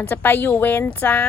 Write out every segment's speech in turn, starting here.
ลังจะไปอยู่เวนจ้า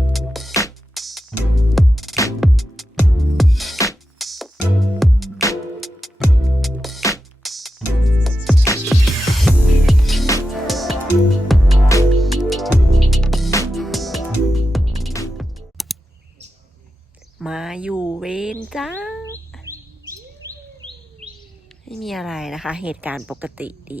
มีอะไรนะคะ เหตุการณ์ปกติดี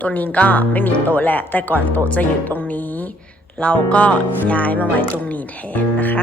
ตัวนี้ก็ไม่มีโต๊ะแหละแต่ก่อนโต๊ะจะอยู่ตรงนี้ เราก็ย้ายมาไว้ตรงนี้แทนนะคะ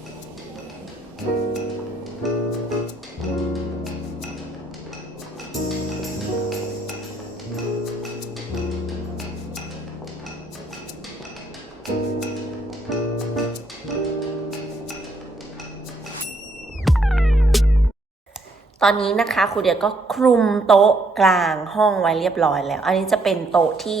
ตอนนี้นะคะครูเดียก็คลุมโต๊ะกลางห้องไว้เรียบร้อยแล้ว อันนี้จะเป็นโต๊ะที่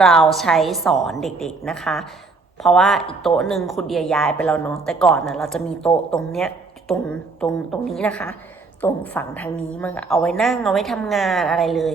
เราใช้สอนเด็กๆนะคะ เพราะว่าอีกโต๊ะหนึ่งครูเดียย้ายไปแล้วเนาะแต่ก่อนนะเราจะมีโต๊ะตรงเนี้ยตรงตรงตรงนี้นะคะ ตรงฝั่งทางนี้มันเอาไว้นั่งเอาไว้ทำงานอะไรเลย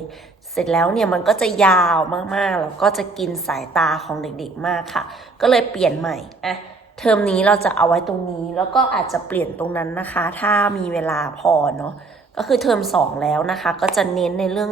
เสร็จแล้วเนี่ยมันก็จะยาวมากๆแล้วก็จะกินสายตาของเด็กๆมากค่ะ ก็เลยเปลี่ยนใหม่อะ เทอมนี้เราจะเอาไว้ตรงนี้ แล้วก็อาจจะเปลี่ยนตรงนั้นนะคะ ถ้ามีเวลาพอเนาะก็คือเทอมสองแล้วนะคะ ก็จะเน้นในเรื่อง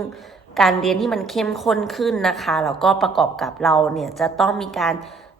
การเรียนที่มันเข้มข้นขึ้นนะคะแล้วก็ประกอบกับเราเนี่ยจะต้องมีการ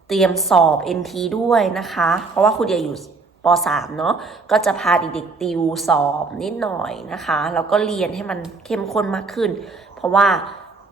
เตรียมสอบ NT ด้วยนะคะ เพราะว่าครูเดียอยู่ป .3 เนาะก็จะพาเด็กๆติวสอบนิดหน่อยนะคะแล้วก็เรียนให้มันเข้มข้นมากขึ้น เพราะว่า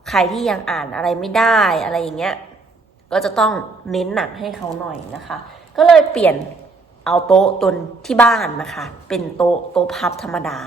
ใครที่ยังอ่านอะไรไม่ได้อะไรอย่างเงี้ยก็จะต้องเน้นหนักให้เขาหน่อยนะคะ ก็เลยเปลี่ยนเอาโต๊ะตนที่บ้านนะคะ เป็นโต๊ะโต๊ะพับธรรมดา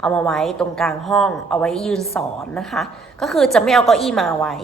เอามาไว้ตรงกลางห้อง เอาไว้ยืนสอนนะคะ ก็คือจะไม่เอาเก้าอี้มาไว้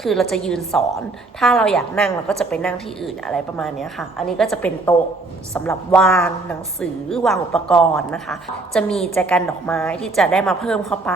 คือเราจะยืนสอน ถ้าเราอยากนั่งเราก็จะไปนั่งที่อื่นอะไรประมาณนี้ค่ะ อันนี้ก็จะเป็นโต๊ะสำหรับวางหนังสือวางอุปกรณ์นะคะ จะมีแจกันดอกไม้ที่จะได้มาเพิ่มเข้าไป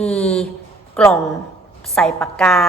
มีกล่องใส่ปากกา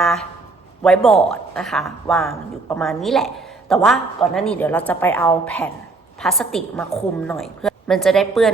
ไว้บอร์ดนะคะ วางอยู่ประมาณนี้แหละ แต่ว่าก่อนหน้านี้เดี๋ยวเราจะไปเอาแผ่นพลาสติกมาคุมหน่อยเพื่อมันจะได้เปื้อน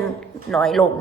น้อยลง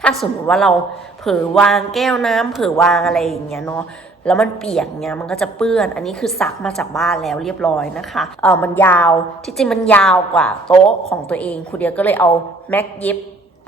ถ้าสมมติว่าเราเผลอวางแก้วน้ำเผลอวางอะไรอย่างเงี้ยเนาะแล้วมันเปียกเงี้ยมันก็จะเปื้อน อันนี้คือซักมาจากบ้านแล้วเรียบร้อยนะคะเออมันยาวที่จริงมันยาวกว่าโต๊ะของตัวเองครูเดียก็เลยเอาแม็กเย็บ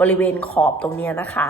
บริเวณขอบตรงเนี้ยนะคะ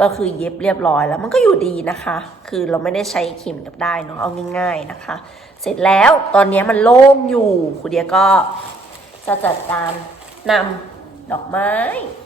ก็คือเย็บเรียบร้อยแล้วมันก็อยู่ดีนะคะ คือเราไม่ได้ใช้เข็มกับได้เนาะเอาง่าย ๆนะคะ เสร็จแล้วตอนนี้มันโล่งอยู่ครูเดียก็จะจัดการนำดอกไม้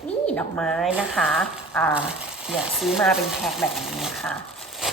นี่ดอกไม้นะคะอ่าเนี่ยซื้อมาเป็นแพ็คแบบนี้นะคะ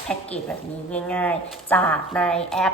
แพ็กเกจแบบนี้ง่าย ๆ จากในแอป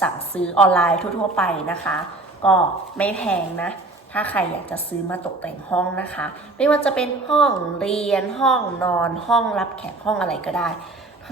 สั่งซื้อออนไลน์ทั่ว ๆ ไปนะคะ ก็ไม่แพงนะ ถ้าใครอยากจะซื้อมาตกแต่งห้องนะคะ ไม่ว่าจะเป็นห้องเรียนห้องนอน ห้องรับแขกห้องอะไรก็ได้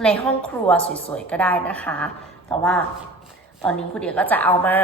ในห้องครัวสวยๆก็ได้นะคะ แต่ว่าตอนนี้คุณเดียก็จะเอามา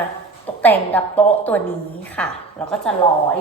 ตกแต่งกับโต๊ะตัวนี้ค่ะ แล้วก็จะร้อย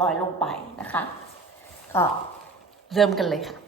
ร้อยลงไปนะคะ ก็เริ่มกันเลยค่ะ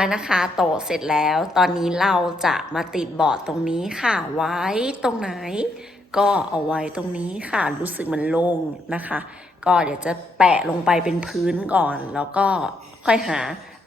อยนะคะ โตเสร็จแล้ว ตอนนี้เราจะมาติดบอร์ดตรงนี้ค่ะ ไว้ตรงไหน ก็เอาไว้ตรงนี้ค่ะ รู้สึกมันโล่งนะคะ ก็เดี๋ยวจะแปะลงไปเป็นพื้นก่อน แล้วก็ค่อยหา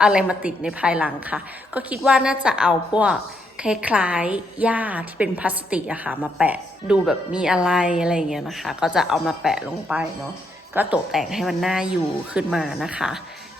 อะไรมาติดในภายหลังค่ะ ก็คิดว่าน่าจะเอาพวกคล้ายๆหญ้าที่เป็นพลาสติกอะค่ะ มาแปะดูแบบมีอะไรอะไรเงี้ยนะคะ ก็จะเอามาแปะลงไปเนาะก็ตกแต่งให้มันน่าอยู่ขึ้นมานะคะ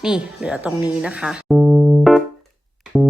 นี่เหลือตรงนี้นะคะ ติด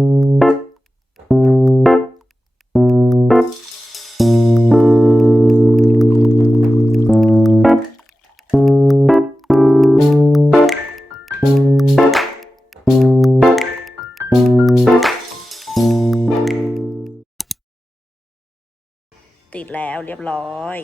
แล้วเรียบร้อย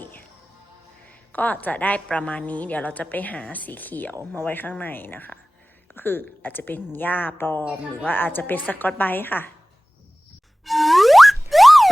ก็จะได้ประมาณนี้ เดี๋ยวเราจะไปหาสีเขียวมาไว้ข้างในนะคะ คืออาจจะเป็นหญ้าปลอม หรือว่าอาจจะเป็นสกอตไบท์ค่ะ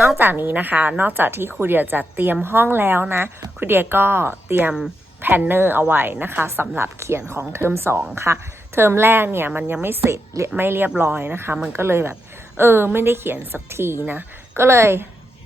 นอกจากนี้นะคะ นอกจากที่ครูเดียจะเตรียมห้องแล้วนะครูเดียก็เตรียมแพนเนอร์เอาไว้นะคะสำหรับเขียนของเทอม2ค่ะ เทอมแรกเนี่ยมันยังไม่เสร็จไม่เรียบร้อยนะคะ มันก็เลยแบบ เออ ไม่ได้เขียนสักทีนะ ก็เลย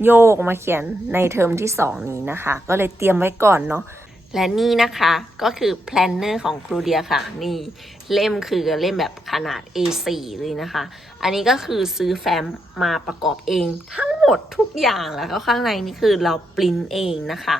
โยกมาเขียนในเทอมที่2นี้นะคะ ก็เลยเตรียมไว้ก่อนเนาะ และนี่นะคะก็คือแพลนเนอร์ของครูเดียค่ะ นี่เล่มคือเล่มแบบขนาด A4 เลยนะคะ อันนี้ก็คือซื้อแฟ้มมาประกอบเอง ทั้งหมดทุกอย่างแล้วก็ข้างในนี่คือเราปริ้นเองนะคะ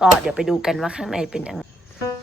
ก็เดี๋ยวไปดูกันว่าข้างในเป็นยังไง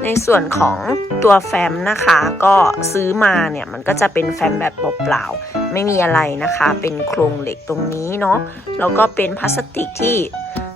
ในส่วนของตัวแฟ้มนะคะ ก็ซื้อมาเนี่ยมันก็จะเป็นแฟ้มแบบเปล่าๆไม่มีอะไรนะคะ เป็นโครงเหล็กตรงนี้เนาะแล้วก็เป็นพลาสติกที่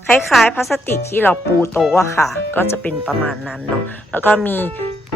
คล้ายๆพลาสติกที่เราปูโต๊ะอะค่ะ ก็จะเป็นประมาณนั้นเนาะแล้วก็มี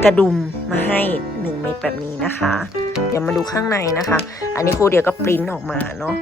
กระดุมมาให้ 1 เม็ดแบบนี้นะคะ เดี๋ยวมาดูข้างในนะคะ อันนี้ครูเดียวก็ปริ้นออกมาเนาะ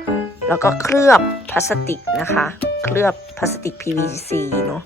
แล้วก็เคลือบพลาสติกนะคะ เคลือบพลาสติก PVC เนาะ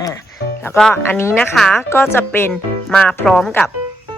อะแล้วก็อันนี้นะคะก็จะเป็นมาพร้อมกับ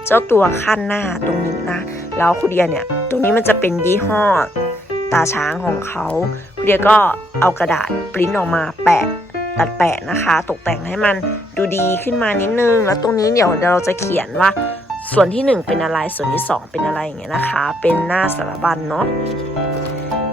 เจ้าตัวขั้นหน้าตรงนี้นะแล้วคุณเดียเนี่ยตรงนี้มันจะเป็นยี่ห้อ ตาช้างของเขาคุเดียก็เอากระดาษปริ้นออกมาแปะตัดแปะนะคะ ตกแต่งให้มันดูดีขึ้นมานิดนึง แล้วตรงนี้เดี๋ยวเราจะเขียนว่าส่วนที่หนึ่งเป็นอะไร ส่วนที่สองเป็นอะไรอย่างเงี้ยนะคะ เป็นหน้าสารบัญเนาะ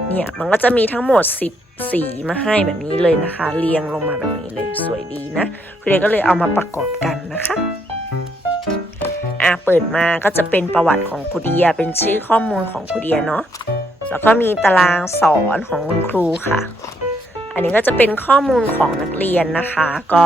เนี่ย มันก็จะมีทั้งหมด 10 สีมาให้แบบนี้เลยนะคะ เรียงลงมาแบบนี้เลย สวยดีนะคุณเดียก็เลยเอามาประกอบกันนะคะอะเปิดมาก็จะเป็นประวัติของครูเดีย เป็นชื่อข้อมูลของครูเดียเนาะ แล้วก็มีตารางสอนของคุณครูค่ะ อันนี้ก็จะเป็นข้อมูลของนักเรียนนะคะ ก็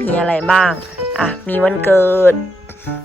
มีอะไรบ้าง อะ มีวันเกิด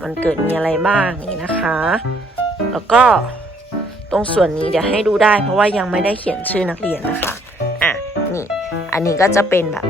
วันเกิดมีอะไรบ้างนี่นะคะ แล้วก็ตรงส่วนนี้เดี๋ยวให้ดูได้ เพราะว่ายังไม่ได้เขียนชื่อนักเรียนนะคะ อะ นี่ อันนี้ก็จะเป็นแบบ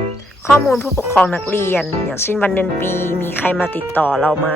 ข้อมูลผู้ปกครองนักเรียน อย่างเช่นวันเดือนปี มีใครมาติดต่อเราไหม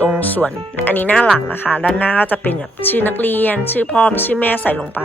ตรงส่วนอันนี้หน้าหลังนะคะ ด้านหน้าก็จะเป็นแบบชื่อนักเรียน ชื่อพ่อชื่อแม่ใส่ลงไป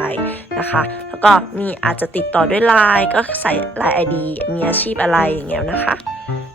นะคะ แล้วก็มีอาจจะติดต่อด้วยไลน์ก็ใส่ไลน์ไอดีมีอาชีพอะไรอย่างเงี้ยนะคะ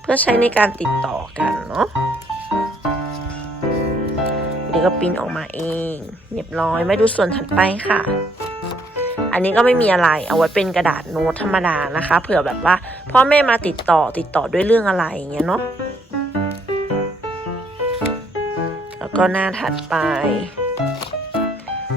เพื่อใช้ในการติดต่อกันเนาะเดี๋ยวก็ปิ้นออกมาเองเรียบร้อยไม่ดูส่วนถัดไปค่ะ อันนี้ก็ไม่มีอะไรเอาไว้เป็นกระดาษโน้ตธรรมดานะคะ เผื่อแบบว่าพ่อแม่มาติดต่อติดต่อด้วยเรื่องอะไรอย่างเงี้ยเนาะแล้วก็หน้าถัดไป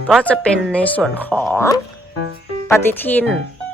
ก็จะเป็นในส่วนของปฏิทิน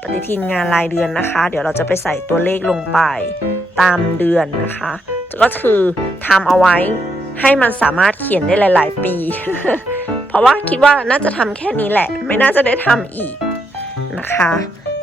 ปฏิทินงานรายเดือนนะคะ เดี๋ยวเราจะไปใส่ตัวเลขลงไปตามเดือนนะคะ ก็คือทำเอาไว้ให้มันสามารถเขียนได้หลาย ๆ ปี ราะว่าคิดว่าน่าจะทำแค่นี้แหละ ไม่น่าจะได้ทำอีกนะคะ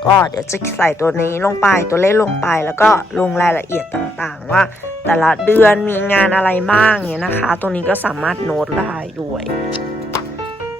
ก็เดี๋ยวจะใส่ตัวนี้ลงไปตัวเลขลงไป แล้วก็ลงรายละเอียดต่างๆ ว่า แต่ละเดือนมีงานอะไรบ้างเนี่ยนะคะตรงนี้ก็สามารถโน้ตได้ด้วย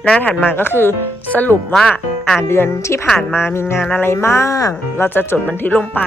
หน้าถัดมาก็คือสรุปว่าอ่าเดือนที่ผ่านมามีงานอะไรบ้าง เราจะจดบันทึกลงไป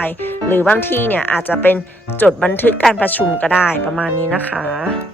หรือบางที่เนี่ยอาจจะเป็นจดบันทึกการประชุมก็ได้ประมาณนี้นะคะ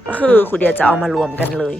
ก็คือครูเดียจะเอามารวมกันเลย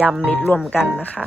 ยำมิดรวมกันนะคะ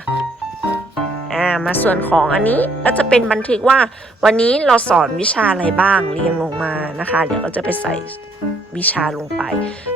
อ่ามาส่วนของอันนี้ก็จะเป็นบันทึกว่าวันนี้เราสอนวิชาอะไรบ้างเรียงลงมานะคะ เดี๋ยวก็จะไปใส่วิชาลงไป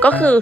ก็คือ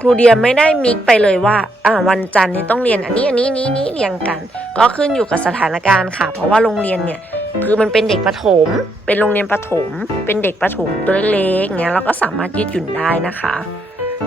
ครูเดียไม่ได้มิกไปเลยว่าอ่าวันจันทร์นี้ต้องเรียนอันนี้อันนี้นี้นี้เรียงกัน ก็ขึ้นอยู่กับสถานการณ์ค่ะ เพราะว่าโรงเรียนเนี่ยคือมันเป็นเด็กประถม เป็นโรงเรียนประถม เป็นเด็กประถมตัวเล็กๆเงี้ยเราก็สามารถยืดหยุ่นได้นะคะ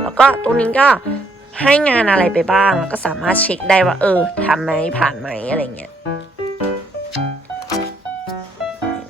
แล้วก็ตรงนี้ก็ ให้งานอะไรไปบ้างแล้วก็สามารถเช็คได้ว่า เออทำไหมผ่านไหมอะไรเงี้ย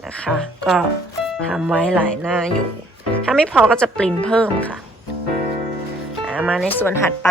นะคะ ก็ทำไว้หลายหน้าอยู่ ถ้าไม่พอก็จะปริ้นเพิ่มค่ะมาในส่วนถัดไป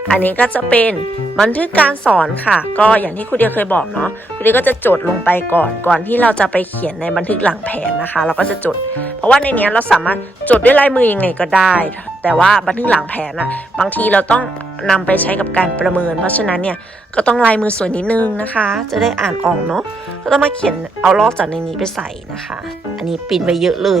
อันนี้ก็จะเป็น บันทึกการสอนค่ะ ก็อย่างที่ครูเดียเคยบอกเนาะครูเดียก็จะจดลงไปก่อนก่อนที่เราจะไปเขียนในบันทึกหลังแผนนะคะ เราก็จะจด เพราะว่าในนี้เราสามารถจดด้วยลายมือยังไงก็ได้ แต่ว่าบันทึกหลังแผนอะบางทีเราต้องนำไปใช้กับการประเมิน เพราะฉะนั้นเนี่ยก็ต้องลายมือสวยนิดนึงนะคะ จะได้อ่านออกเนาะก็ต้องมาเขียนเอาลอกจากในนี้ไปใส่นะคะ อันนี้ปิ้นไปเยอะเลย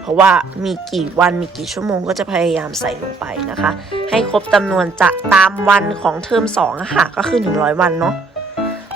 เพราะว่ามีกี่วันมีกี่ชั่วโมงก็จะพยายามใส่ลงไปนะคะ ให้ครบจำนวนจะตามวันของเทอม2อะค่ะก็็คือ 100 วันเนาะ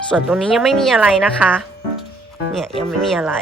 ส่วนตรงนี้ยังไม่มีอะไรนะคะ เนี่ยยังไม่มีอะไร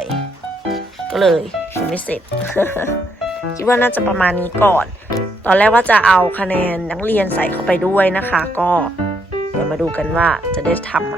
ก็เลยยังไม่เสร็จ คิดว่าน่าจะประมาณนี้ก่อน ตอนแรกว่าจะเอาคะแนนนักเรียนใส่เข้าไปด้วยนะคะ ก็เดี๋ยวมาดูกันว่าจะได้ทำไหม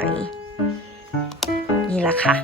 นี่แหละค่ะ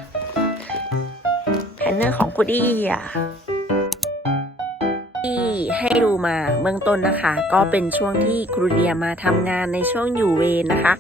แพนเนอร์ของกูดี้อะ ให้ดูมาเบื้องต้นนะคะ ก็เป็นช่วงที่ครูเดียมาทำงานในช่วงอยู่เวรนะคะ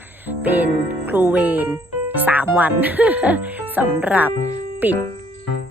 เป็นครูเวร3วันสำหรับปิด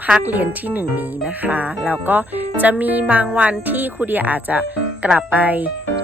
ภาคเรียนที่หนึ่งนี้นะคะ แล้วก็จะมีบางวันที่ครูเดียอาจจะกลับไป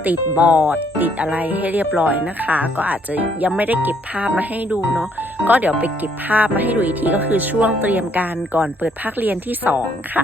ติดบอร์ดติดอะไรให้เรียบร้อยนะคะ ก็อาจจะยังไม่ได้เก็บภาพมาให้ดูเนาะ ก็เดี๋ยวไปเก็บภาพมาให้ดูอีกทีก็คือช่วงเตรียมการก่อนเปิดภาคเรียนที่ 2 ค่ะ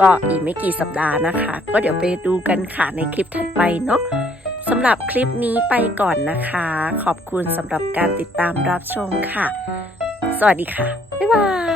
ก็อีกไม่กี่สัปดาห์นะคะ ก็เดี๋ยวไปดูกันค่ะในคลิปถัดไปเนาะสำหรับคลิปนี้ไปก่อนนะคะ ขอบคุณสำหรับการติดตามรับชมค่ะ สวัสดีค่ะ บ๊ายบาย